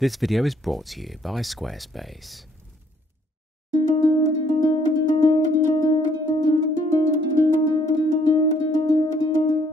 This video is brought to you by Squarespace.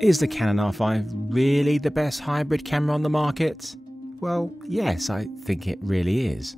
Is the Canon R5 really the best hybrid camera on the market? Well, yes, I think it really is.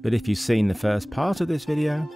But if you've seen the first part of this video,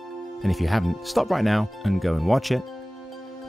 and if you haven't, stop right now and go and watch it,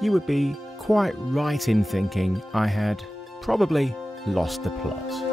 you would be quite right in thinking I had probably lost the plot.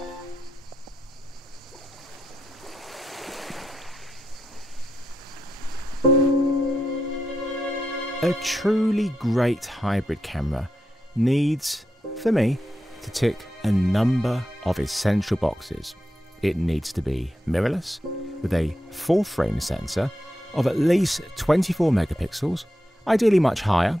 Truly great hybrid camera needs, for me, to tick a number of essential boxes. It needs to be mirrorless, with a full frame sensor of at least 24 megapixels, ideally much higher,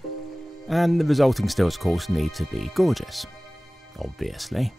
and the resulting stills, of course, need to be gorgeous. Obviously.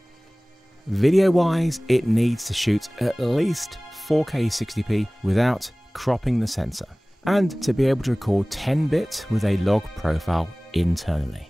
Video wise, it needs to shoot at least 4K 60p without cropping the sensor and to be able to record 10 bit with a log profile internally.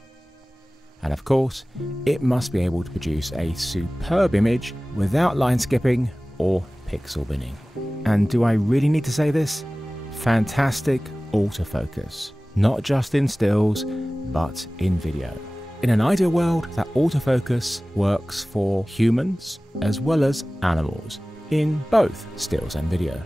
And of course, it must be able to produce a superb image without line skipping or pixel binning. And do I really need to say this? Fantastic autofocus, not just in stills, but in video. In an ideal world, that autofocus works for humans as well as animals in both stills and video.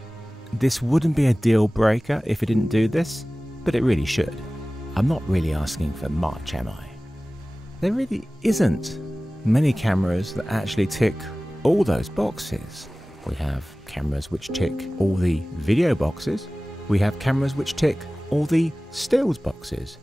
This wouldn't be a deal breaker if it didn't do this, but it really should. I'm not really asking for much, am I? There really isn't many cameras that actually tick all those boxes. We have cameras which tick all the video boxes, we have cameras which tick all the stills boxes.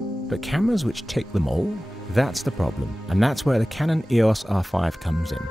But cameras which tick them all, that's the problem, and that's where the Canon EOS R5 comes in.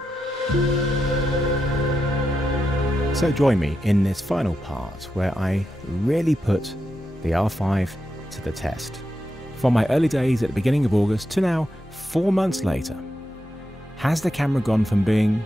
So join me in this final part where I really put the R5 to the test. From my early days at the beginning of August to now, four months later, has the camera gone from being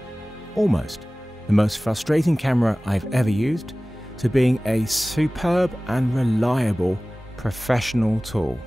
almost the most frustrating camera I've ever used to being a superb and reliable professional tool?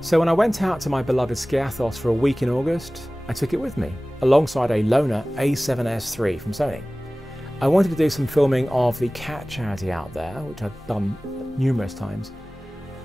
So when I went out to my beloved Skiathos for a week in August, I took it with me, alongside a loaner A7S III from Sony. I wanted to do some filming of the cat charity out there, which I've done numerous times,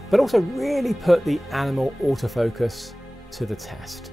but also really put the animal autofocus to the test.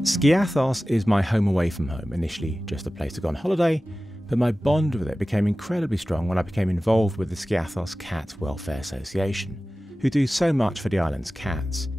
Skiathos is my home away from home, initially just a place to go on holiday, but my bond with it became incredibly strong when I became involved with the Skiathos Cat Welfare Association, who do so much for the island's cats.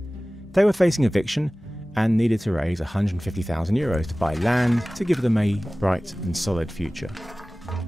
They were facing eviction and needed to raise 150,000 euros to buy land to give them a bright and solid future.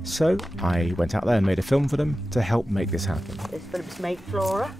So I went out there and made a film for them to help make this happen. This Phillips made Flora.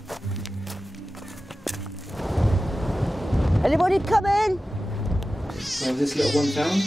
Anybody come in? Where's this little one found?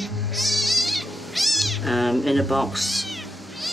Um, in a box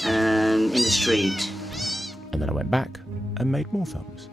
um, in the street. And then I went back and made more films.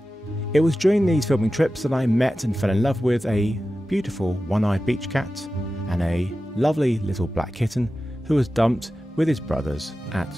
It was during these filming trips that I met and fell in love with a beautiful one eyed beach cat and a lovely little black kitten who was dumped with his brothers at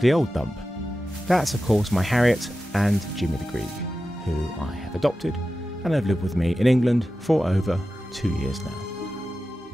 the old dump. That's, of course, my Harriet and Jimmy the Greek, who I have adopted and have lived with me in England for over two years now.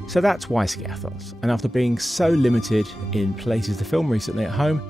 So that's why Skiathos, and after being so limited in places to film recently at home,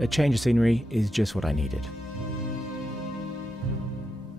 a change of scenery is just what I needed.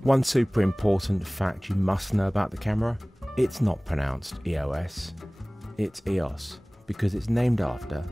One super important fact you must know about the camera it's not pronounced EOS, it's EOS because it's named after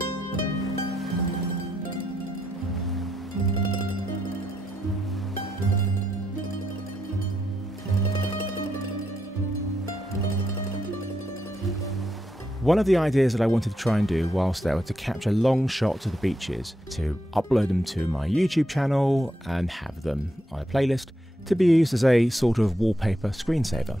One of the ideas that I wanted to try and do whilst there was to capture long shots of the beaches, to upload them to my YouTube channel and have them on a playlist to be used as a sort of wallpaper screensaver.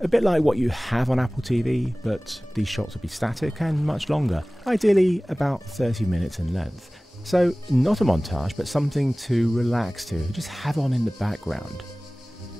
A bit like what you have on Apple TV, but these shots would be static and much longer, ideally about 30 minutes in length. So, not a montage, but something to relax to, just have on in the background.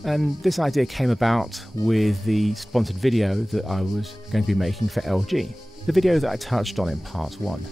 And this idea came about with the sponsored video that I was going to be making for LG, the video that I touched on in part 1.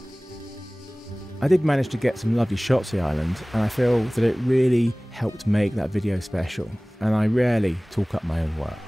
I did manage to get some lovely shots of the island, and I feel that it really helped make that video special, and I rarely talk up my own work.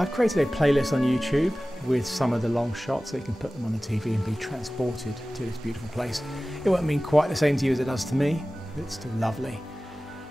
I've created a playlist on YouTube with some of the long shots so you can put them on the TV and be transported to this beautiful place. It won't mean quite the same to you as it does to me, but it's still lovely.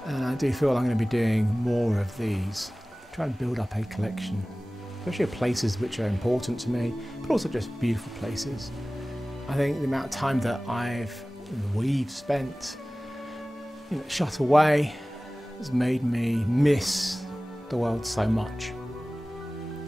And I do feel I'm going to be doing more of these, trying to build up a collection, especially of places which are important to me, but also just beautiful places. I think the amount of time that I've, we've spent you know, shut away has made me miss the world so much.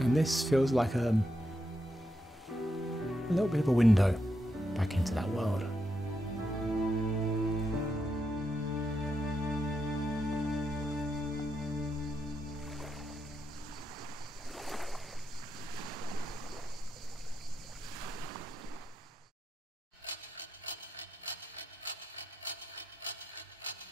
And this feels like a, a little bit of a window back into that world.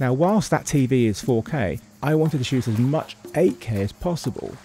Now, whilst that TV is 4K, I wanted to shoot as much 8K as possible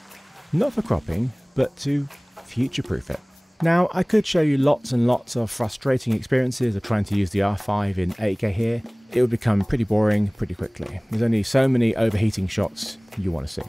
not for cropping, but to future proof it. Now, I could show you lots and lots of frustrating experiences of trying to use the R5 in 8K here. It would become pretty boring pretty quickly. There's only so many overheating shots you want to see.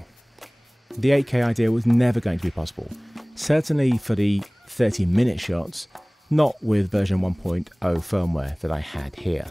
The 8K idea was never going to be possible, certainly for the 30 minute shots, not with version 1.0 firmware that I had here.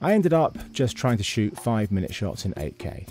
I ended up just trying to shoot 5 minute shots in 8K,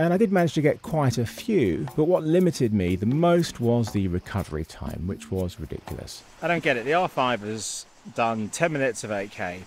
and I did manage to get quite a few, but what limited me the most was the recovery time, which was ridiculous. I don't get it. The R5 has done 10 minutes of 8K,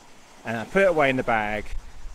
and I put it away in the bag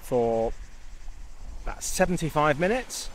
for about 75 minutes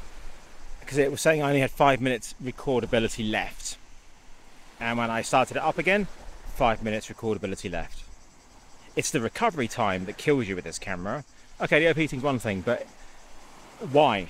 because it was saying I only had five minutes recordability left. And when I started it up again, five minutes recordability left. It's the recovery time that kills you with this camera. Okay, the overheating's one thing, but why?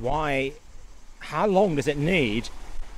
Why, how long does it need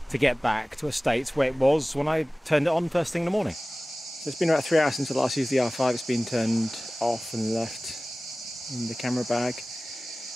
to get back to a state where it was when I turned it on first thing in the morning? It's been about three hours since I last used the R5. It's been turned off and left in the camera bag.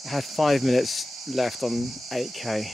I had five minutes left on 8K.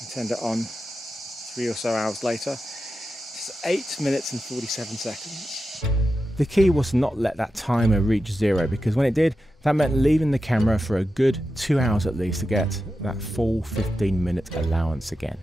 I turned it on three or so hours later. It's eight minutes and 47 seconds. The key was to not let that timer reach zero because when it did, that meant leaving the camera for a good two hours at least to get that full 15 minute allowance again.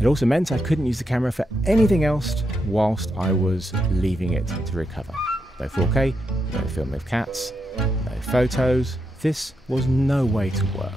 It also meant I couldn't use the camera for anything else whilst I was leaving it to recover. No 4K, no film with cats, no photos. This was no way to work.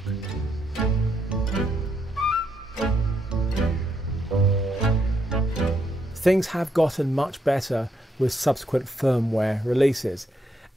Things have gotten much better with subsequent firmware releases.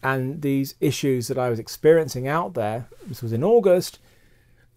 And these issues that I was experiencing out there, this was in August,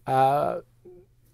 uh,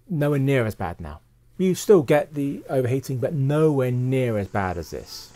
nowhere near as bad now. You still get the overheating, but nowhere near as bad as this.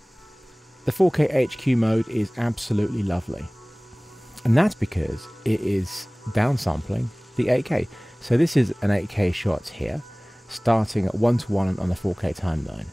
The 4K HQ mode is absolutely lovely. And that's because it is downsampling the 8K. So this is an 8K shot here, starting at 1 to 1 on the 4K timeline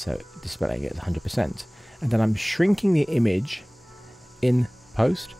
so displaying it at 100%. And then I'm shrinking the image in post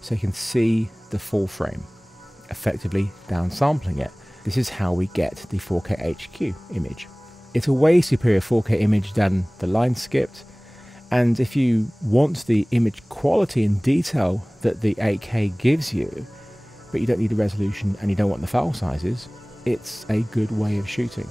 so you can see the full frame, effectively downsampling it. This is how we get the 4K HQ image. It's a way superior 4K image than the line skipped, and if you want the image quality and detail that the 8K gives you, but you don't need the resolution and you don't want the file sizes, it's a good way of shooting.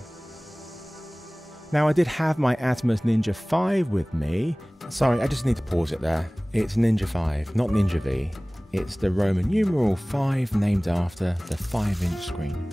Now I did have my Atomos Ninja 5 with me. Sorry, I just need to pause it there. It's Ninja 5, not Ninja V. It's the Roman numeral 5 named after the 5 inch screen.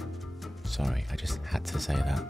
Sorry, I just had to say that.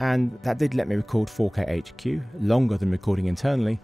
And that did let me record 4K HQ, longer than recording internally.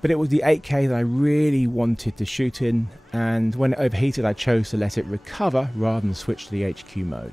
But it was the 8K that I really wanted to shoot in, and when it overheated, I chose to let it recover rather than switch to the HQ mode.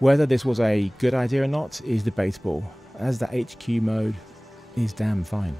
Whether this was a good idea or not is debatable, as the HQ mode is damn fine.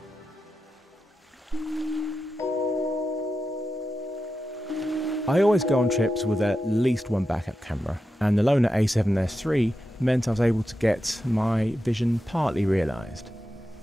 I always go on trips with at least one backup camera, and the Lona A7S III meant I was able to get my vision partly realised.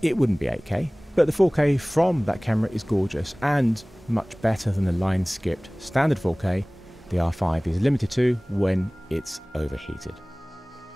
It wouldn't be 8K, but the 4K from that camera is gorgeous and much better than the line skipped standard 4K the R5 is limited to when it's overheated.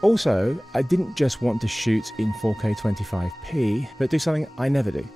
Also, I didn't just want to shoot in 4K 25p, but do something I never do.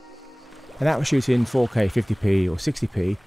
And that was shoot in 4K 50p or 60p,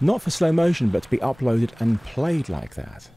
not for slow motion, but to be uploaded and played like that.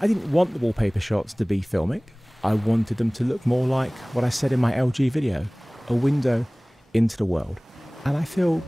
I didn't want the wallpaper shots to be filmic, I wanted them to look more like what I said in my LG video, a window into the world. And I feel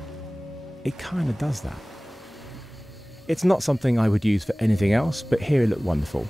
it kind of does that. It's not something I would use for anything else, but here it looked wonderful.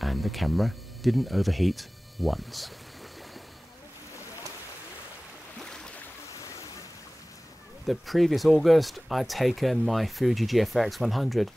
And the camera didn't overheat once. The previous August, I'd taken my Fuji GFX 100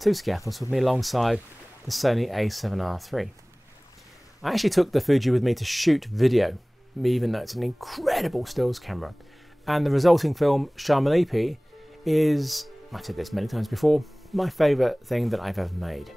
to Skiathos with me alongside the Sony a7R III. I actually took the Fuji with me to shoot video, even though it's an incredible stills camera. And the resulting film, Charmolipi, is, I've said this many times before, my favourite thing that I've ever made.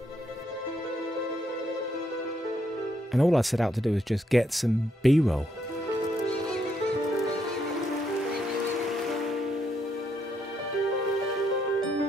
And all I set out to do was just get some B-roll.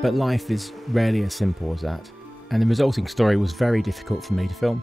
But life is rarely as simple as that, and the resulting story was very difficult for me to film,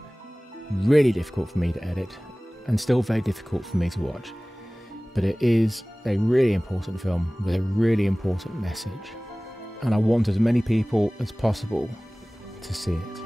really difficult for me to edit, and still very difficult for me to watch. But it is a really important film with a really important message and I want as many people as possible to see it.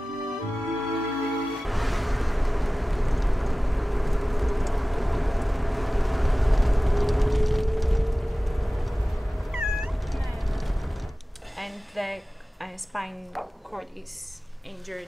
And the uh, spine cord is injured,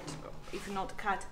if not cut.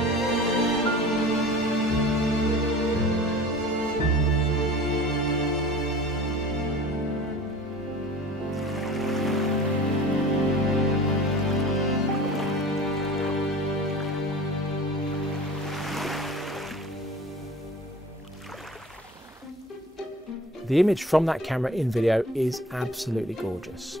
The image from that camera in video is absolutely gorgeous.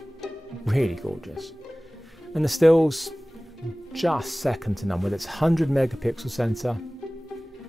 Really gorgeous. And the stills, just second to none with its 100 megapixel sensor.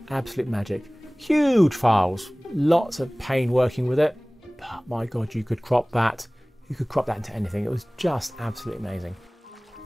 Absolute magic. Huge files, lots of pain working with it. But my god, you could crop that. You could crop that into anything. It was just absolutely amazing.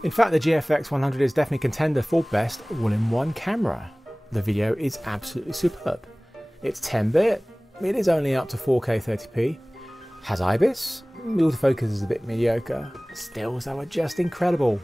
In fact, the GFX 100 is definitely contender for best all-in-one camera. The video is absolutely superb. It's 10-bit, it is only up to 4K 30p. Has IBIS. The autofocus is a bit mediocre. Stills though are just incredible.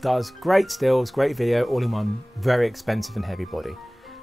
Does great stills, great video, all in one, very expensive and heavy body.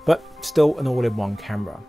But still an all-in-one camera.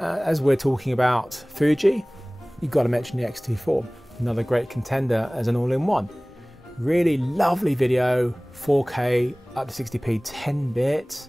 Uh, as we're talking about Fuji, you've got to mention the X-T4. Another great contender as an all-in-one. Really lovely video, 4K, up to 60p, 10-bit.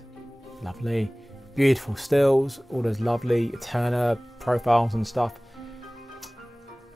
Lovely beautiful stills, all those lovely Eterna profiles and stuff.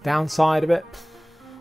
Downside of it,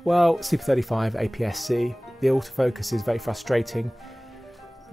well, Super 35 APS-C. The autofocus is very frustrating.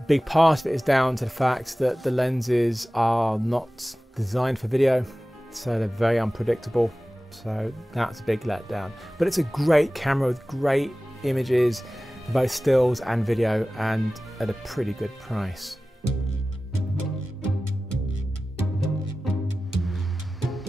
Big part of it is down to the fact that the lenses are not designed for video, so they're very unpredictable. So that's a big letdown. But it's a great camera with great images, both stills and video, and at a pretty good price.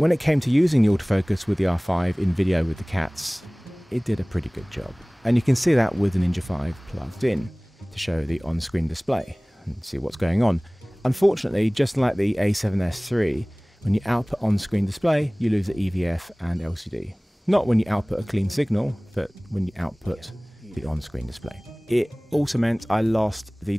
When it came to using the autofocus with the R5 in video with the cats, it did a pretty good job. And you can see that with the Ninja 5 plugged in to show the on-screen display and see what's going on. Unfortunately, just like the A7S III, when you output on-screen display, you lose the EVF and LCD. Not when you output a clean signal, but when you output the on-screen display. It also meant I lost the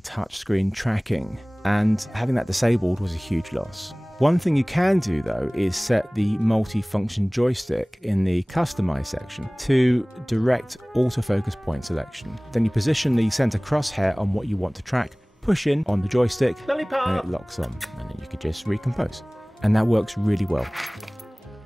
touchscreen tracking, and having that disabled was a huge loss. One thing you can do though is set the multi-function joystick in the customize section to direct autofocus point selection. Then you position the center crosshair on what you want to track, push in on the joystick Lollipop. and it locks on and then you can just recompose. And that works really well.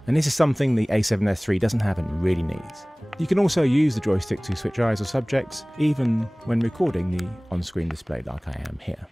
and this is something the A7S III doesn't have and really needs. You can also use the joystick to switch eyes or subjects, even when recording the on-screen display like I am here.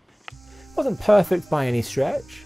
Wasn't perfect by any stretch.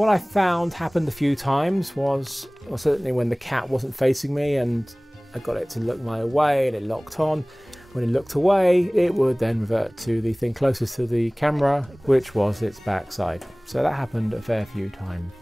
What I found happened a few times was, well, certainly when the cat wasn't facing me and I got it to look my way and it locked on. When it looked away, it would then revert to the thing closest to the camera, which was its backside. So that happened a fair few times.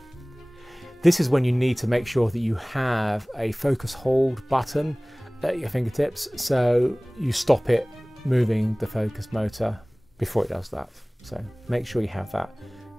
This is when you need to make sure that you have a focus hold button at your fingertips so you stop it moving the focus motor before it does that. So make sure you have that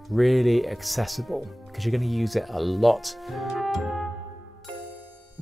really accessible because you're going to use it a lot.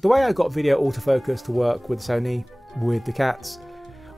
The way I got video autofocus to work with Sony with the cats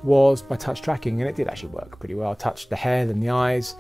was by touch tracking and it did actually work pretty well. I touched the head and the eyes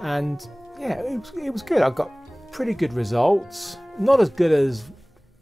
and yeah, it was, it was good. I got pretty good results. Not as good as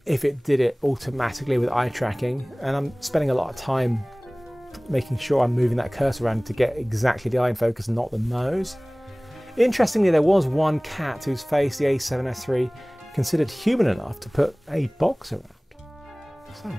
if it did it automatically with eye tracking, and I'm spending a lot of time making sure I'm moving that cursor around to get exactly the eye in focus, not the nose. Interestingly, there was one cat whose face the A7S III considered human enough to put a box around. So,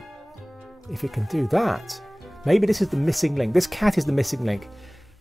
if it can do that, maybe this is the missing link. This cat is the missing link.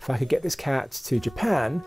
If I could get this cat to Japan,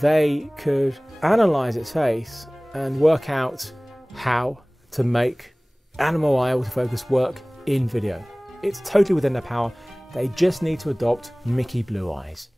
they could analyze its face and work out how to make animal eye autofocus work in video. It's totally within their power. They just need to adopt Mickey Blue Eyes.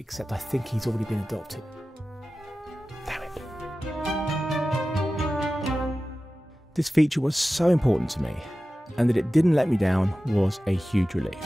Except I think he's already been adopted. Damn it. This feature was so important to me, and that it didn't let me down was a huge relief.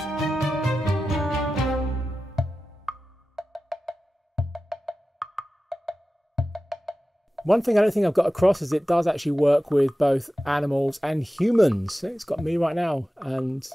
One thing I don't think I've got across is it does actually work with both animals and humans. It's got me right now and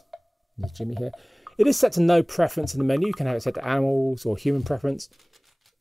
there's Jimmy here. It is set to no preference in the menu. You can have it set to animals or human preference,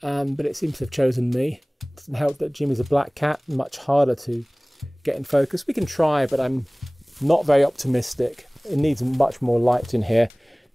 um, but it seems to have chosen me. It doesn't help that Jimmy's a black cat, much harder to get in focus. We can try, but I'm not very optimistic. It needs much more light in here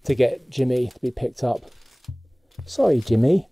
to get Jimmy to be picked up. Sorry, Jimmy.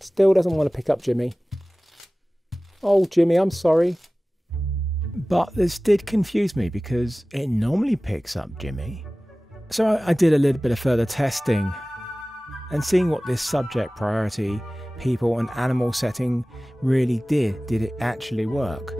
Still doesn't want to pick up Jimmy. Oh, Jimmy, I'm sorry. But this did confuse me because it normally picks up Jimmy. So I, did a little bit of further testing and seeing what this subject priority, people, and animal setting really did. Did it actually work?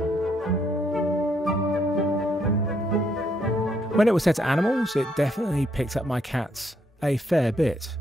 When it was set to animals, it definitely picked up my cats a fair bit.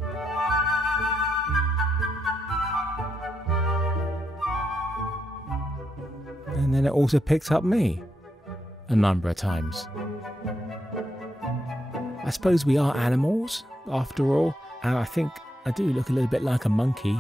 and then it also picks up me a number of times. I suppose we are animals, after all, and I think I do look a little bit like a monkey.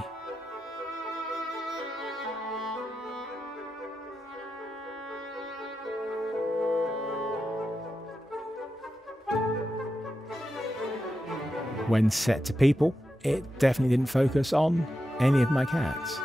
When set to people, it definitely didn't focus on any of my cats.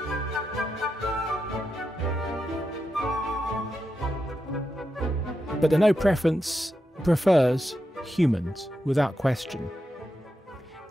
But the no preference prefers humans without question.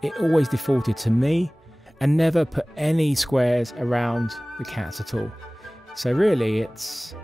It always defaulted to me and never put any squares around the cats at all. So really it's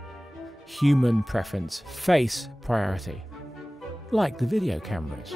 human preference, face priority, like the video cameras.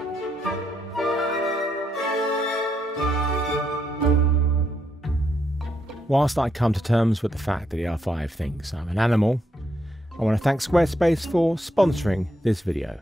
Whilst I come to terms with the fact that R5 thinks I'm an animal, I want to thank Squarespace for sponsoring this video.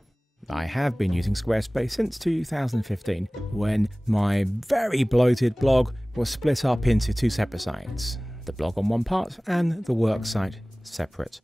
I have been using Squarespace since 2015 when my very bloated blog was split up into two separate sites the blog on one part and the work site separate.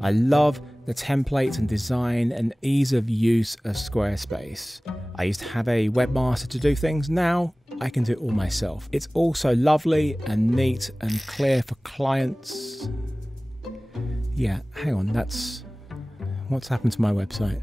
I love the templates and design and ease of use of Squarespace. I used to have a webmaster to do things, now I can do it all myself. It's also lovely and neat and clear for clients yeah, hang on, that's what's happened to my website.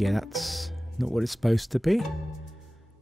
Yeah, that's not what it's supposed to be.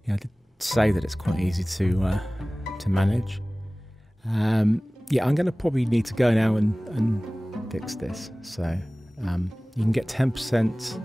Yeah, I did say that it's quite easy to uh, to manage. Um, yeah, I'm going to probably need to go now and, and fix this. So um, you can get 10%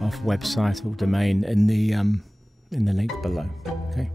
off website or domain in the um, in the link below. Okay.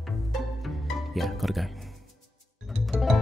Yeah, gotta go.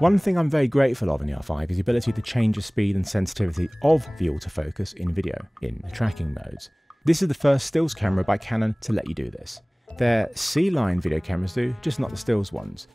One thing I'm very grateful of in the R5 is the ability to change the speed and sensitivity of the autofocus in video in the tracking modes. This is the first stills camera by Canon to let you do this. Their C-line video cameras do, just not the stills ones.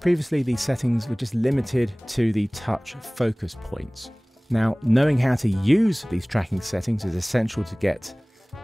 Previously, these settings were just limited to the touch focus points. Now, knowing how to use these tracking settings is essential to get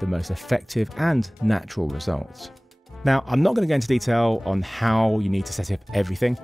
the most effective and natural results. Now, I'm not going to go into detail on how you need to set up everything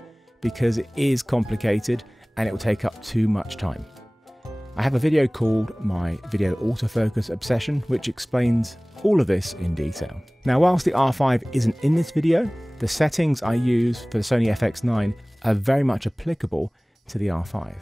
because it is complicated and it will take up too much time. I have a video called My Video Autofocus Obsession, which explains all of this in detail. Now, whilst the R5 isn't in this video, the settings I use for the Sony FX9 are very much applicable to the R5.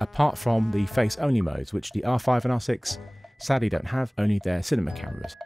Apart from the face only modes, which the R5 and R6 sadly don't have, only their cinema cameras.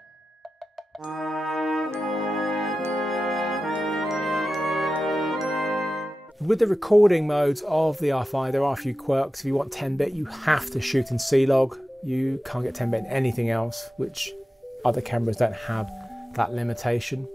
With the recording modes of the R5, there are a few quirks. If you want 10-bit, you have to shoot in C-Log. You can't get 10-bit in anything else, which other cameras don't have that limitation.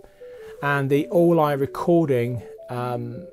And the ALL-I recording, um,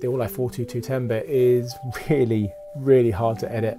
the ALL-I 422 10-bit is really, really hard to edit.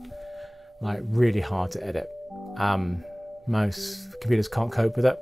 Like really hard to edit. Um, most computers can't cope with it,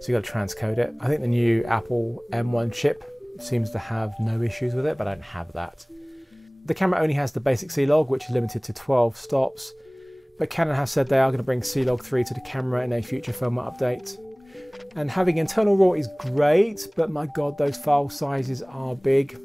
so you got to transcode it. I think the new Apple M1 chip seems to have no issues with it, but I don't have that. The camera only has the basic C-Log, which is limited to 12 stops, but Canon has said they are going to bring C-Log 3 to the camera in a future firmware update. And having internal RAW is great, but my god, those file sizes are big.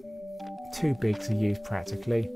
Too big to use practically.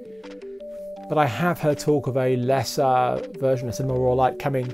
But I have heard talk of a lesser version of Cinema Raw Lite coming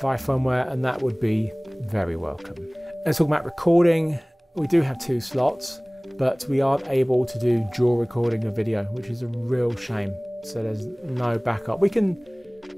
via firmware, and that would be very welcome. Let's talk about recording. We do have two slots but we aren't able to do dual recording of video, which is a real shame. So there's no backup. We can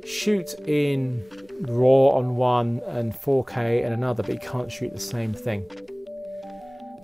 shoot in RAW on one and 4K in another, but you can't shoot the same thing.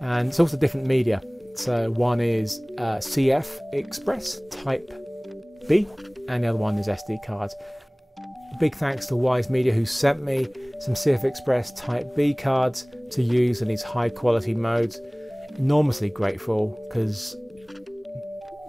And it's also different media. So one is uh, CF Express Type B, and the other one is SD cards. Big thanks to Wise Media who sent me some CF Express Type B cards to use in these high quality modes enormously grateful because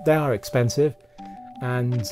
they are expensive and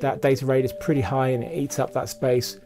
that data rate is pretty high and it eats up that space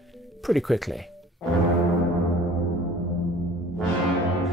pretty quickly.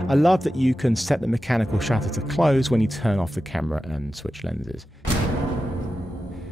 I love that you can set the mechanical shutter to close when you turn off the camera and switch lenses.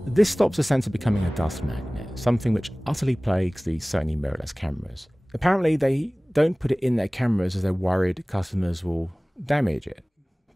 This stops the sensor becoming a dust magnet, something which utterly plagues the Sony mirrorless cameras. Apparently they don't put it in their cameras as they're worried customers will damage it.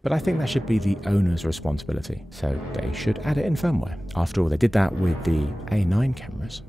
But I think that should be the owner's responsibility, so they should add it in firmware. After all, they did that with the A9 cameras.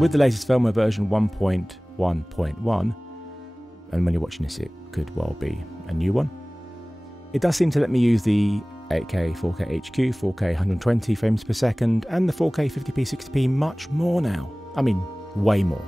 With the latest firmware version 1.1.1, and when you're watching this, it could well be a new one. It does seem to let me use the 8K, 4K HQ, 4K 120 frames per second, and the 4K 50p 60p much more now. I mean, way more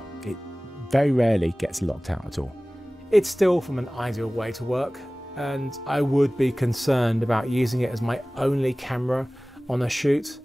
very rarely gets locked out at all. It's still from an ideal way to work, and I would be concerned about using it as my only camera on a shoot,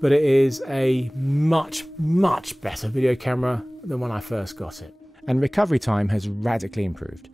but it is a much, much better video camera than when I first got it. And recovery time has radically improved,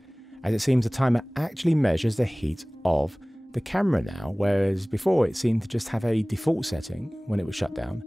as it seems the timer actually measures the heat of the camera now, whereas before it seemed to just have a default setting when it was shut down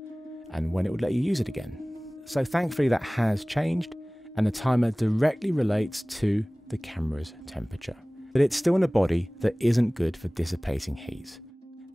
and when it would let you use it again. So thankfully that has changed and the timer directly relates to the camera's temperature. But it's still in a body that isn't good for dissipating heat.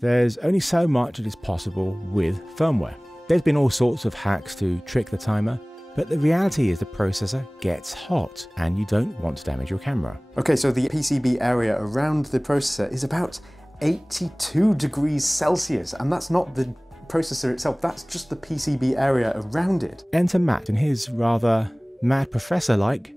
There's only so much that is possible with firmware. There's been all sorts of hacks to trick the timer, but the reality is the processor gets hot and you don't want to damage your camera. Okay, so the PCB area around the processor is about 82 degrees Celsius, and that's not the processor itself, that's just the PCB area around it. Enter Matt in his rather mad professor like,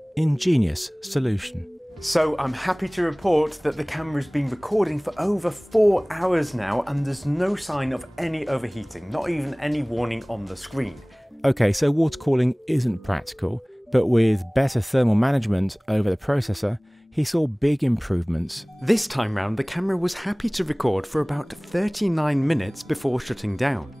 ingenious solution. So I'm happy to report that the camera's been recording for over four hours now and there's no sign of any overheating, not even any warning on the screen. Okay, so water cooling isn't practical, but with better thermal management over the processor, he saw big improvements. This time round, the camera was happy to record for about 39 minutes before shutting down.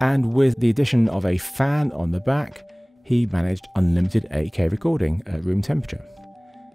And with the addition of a fan on the back, he managed unlimited 8K recording at room temperature.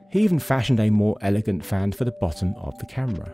He even fashioned a more elegant fan for the bottom of the camera.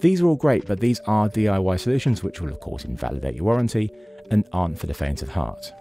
These are all great, but these are DIY solutions which will of course invalidate your warranty and aren't for the faint of heart.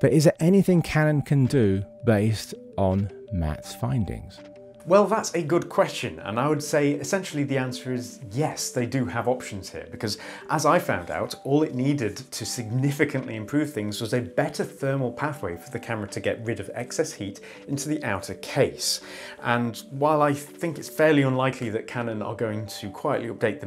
But is there anything Canon can do based on Matt's findings? Well, that's a good question, and I would say essentially the answer is yes, they do have options here, because as I found out, all it needed to significantly improve things was a better thermal pathway for the camera to get rid of excess heat into the outer case. And while I think it's fairly unlikely that Canon are going to quietly update the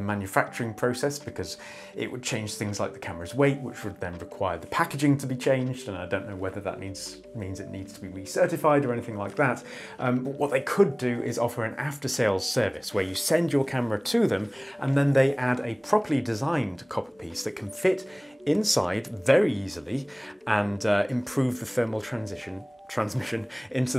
manufacturing process, because it would change things like the camera's weight, which would then require the packaging to be changed, and I don't know whether that needs, means it needs to be recertified or anything like that. Um, what they could do is offer an after sales service where you send your camera to them and then they add a properly designed copper piece that can fit inside very easily and uh, improve the thermal transition transmission into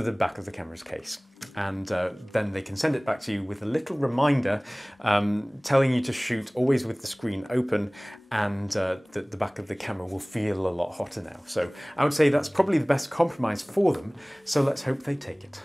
the back of the camera's case. And uh, then they can send it back to you with a little reminder um, telling you to shoot always with the screen open and uh, the, the back of the camera will feel a lot hotter now. So I would say that's probably the best compromise for them. So let's hope they take it.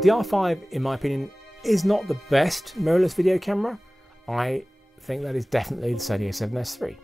The R5, in my opinion, is not the best mirrorless video camera. I think that is definitely the Sony a7S III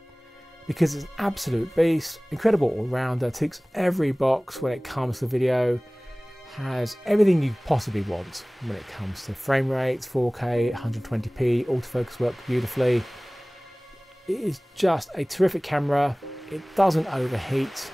because it's an absolute beast, incredible all-rounder, ticks every box when it comes to video, has everything you possibly want when it comes to frame rates, 4K, 120p, autofocus work beautifully. It is just a terrific camera. It doesn't overheat.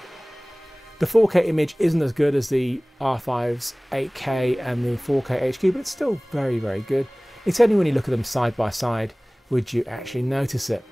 The 4K image isn't as good as the R5's 8K and the 4K HQ, but it's still very, very good. It's only when you look at them side by side would you actually notice it.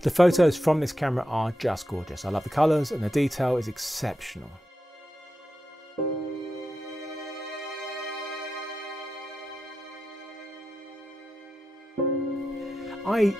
The photos from this camera are just gorgeous. I love the colours and the detail is exceptional. I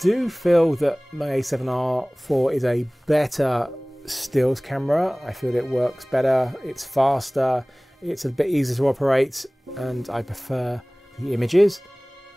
do feel that my A7R4 is a better stills camera. I feel it works better, it's faster, it's a bit easier to operate, and I prefer the images.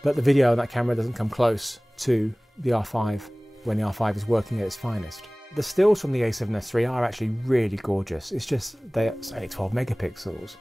But the video on that camera doesn't come close to the R5 when the R5 is working at its finest. The stills from the A7S III are actually really gorgeous. It's just they're only 12 megapixels.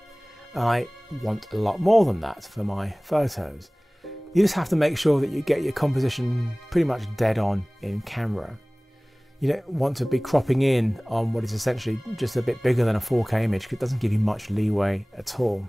And I want a lot more than that for my photos. You just have to make sure that you get your composition pretty much dead on in camera. You don't want to be cropping in on what is essentially just a bit bigger than a 4K image because it doesn't give you much leeway at all.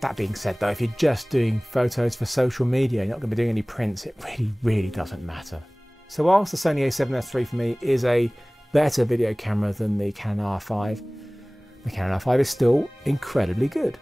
That being said though, if you're just doing photos for social media, you're not going to be doing any prints, it really, really doesn't matter. So whilst the Sony a7S III for me is a better video camera than the Canon R5, the Canon R5 is still incredibly good.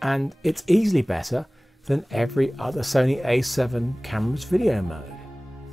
And it's easily better than every other Sony a7 camera's video mode.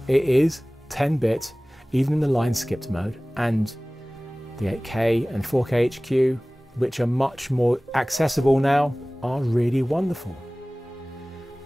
It is 10-bit, even in the line skipped mode, and the 8K and 4K HQ, which are much more accessible now, are really wonderful.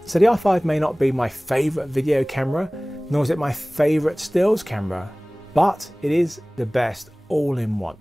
So the R5 may not be my favourite video camera, nor is it my favourite stills camera, but it is the best all-in-one.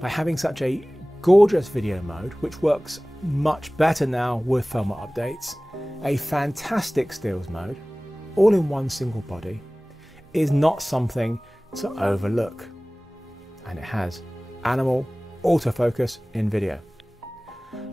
By having such a gorgeous video mode, which works much better now with firmware updates, a fantastic stills mode, all in one single body, is not something to overlook. And it has animal autofocus in video.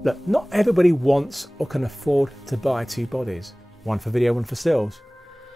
Look, not everybody wants or can afford to buy two bodies, one for video, one for stills.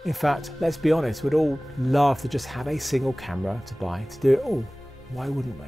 In fact, let's be honest, we'd all love to just have a single camera to buy to do it all. Why wouldn't we?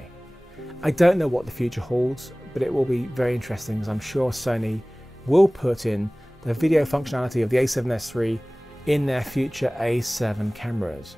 I don't know what the future holds, but it will be very interesting as I'm sure Sony will put in the video functionality of the a7S III in their future A7 cameras.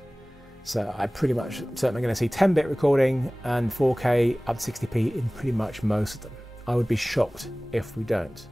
So I'm pretty much certainly going to see 10-bit recording and 4K up to 60p in pretty much most of them. I would be shocked if we don't.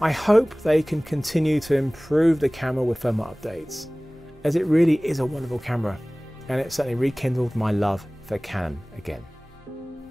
I hope they can continue to improve the camera with firmware updates, as it really is a wonderful camera, and it certainly rekindled my love for Canon again.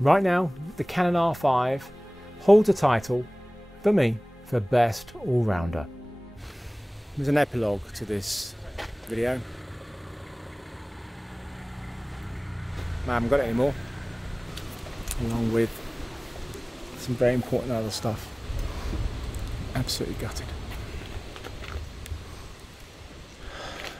Right now, the Canon R5 holds a title, for me, for Best All-Rounder. There's an epilogue to this video. I haven't got it anymore, along with some very important other stuff. Absolutely gutted.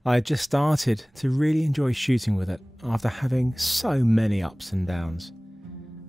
I had just started to really enjoy shooting with it after having so many ups and downs.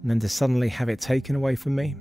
And then to suddenly have it taken away from me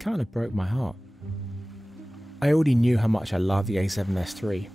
kind of broke my heart. I already knew how much I loved the A7S III,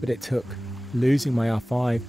but it took losing my R5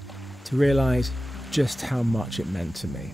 to realise just how much it meant to me.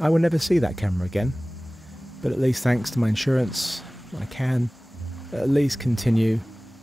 I will never see that camera again, but at least thanks to my insurance, I can at least continue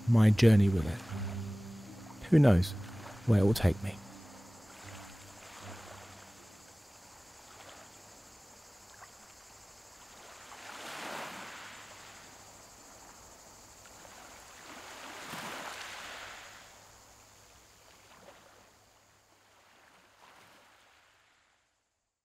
my journey with it. Who knows where it will take me?